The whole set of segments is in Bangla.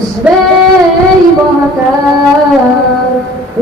আসবে মহাকাল।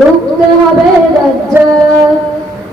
রুখতে হবে দাজ্জাল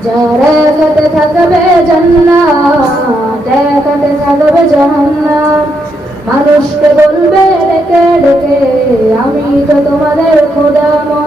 যারা একাতে থাকবে জান্নাত, একাতে থাকবে জাহান্নাম। মানুষকে বলবে, ডেকে ডেকে, আমি তো তোমাদের খোদা মা।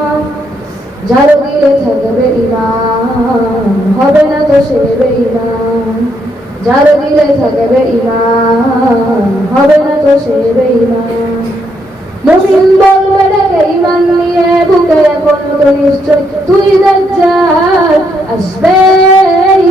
যার দিলে থাকবে ইমান, হবে না তো সে বেঈমান। যার দিলে থাকবে ইমান, হবে না তো সে বেঈমান। মুমিন বলবে ডেকে ইমান নিয়ে বুকে এখন তো নিশ্চয় তুই দাজ্জাল আসবে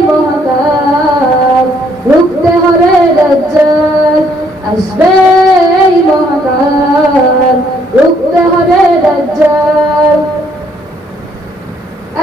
মহাকাল রুখতে হবে দাজ্জাল আসবে মহাকাল। রুখতে হবে দাজ্জাল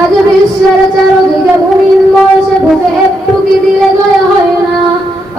আজ বিশ্বের চারদিকে মুমিন বয়সে বুকে একটু কি দিলে দয়া হয় না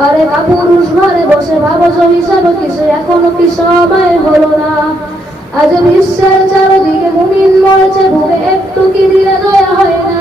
আরে কাপুরুষ ঘরে বসে ভাবছ হিসাব কিসে এখনও কি সবাই হলো আজ বিশ্বের চারদিকে মুমিন মরেছে, বুকে একটু কি দিলে দয়া হয় না?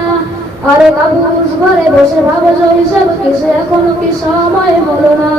আরে কাপুরুষ ঘরে বসে ভাবছ হিসাব কিসে? এখনও কি সময় হলো না?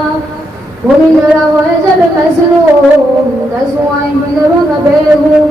মুমিনরা হয়ে যাবে মাজলুম গাজওয়াই হিন্দ ভাঙা বেগুম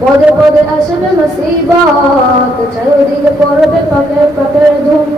পদে পদে আসবে মুসিবত, চারিদিকে পড়বে পাকে পাকে ধুম।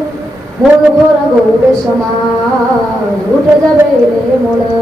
মন ঘোরা গরবে সমাজ, উঠে যাবে রে মোলা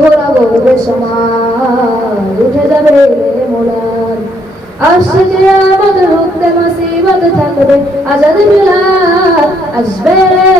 ঘোরা গরবে সমাজ উঠে যাবে রে মোলা আসছে যে আমাদের রুখতে মুসিবত থাকবে, আজাদ বিলাল আসবে রে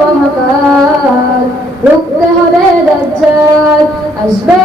মহাকাল। রুখতে হবে দাজ্জাল, আসবে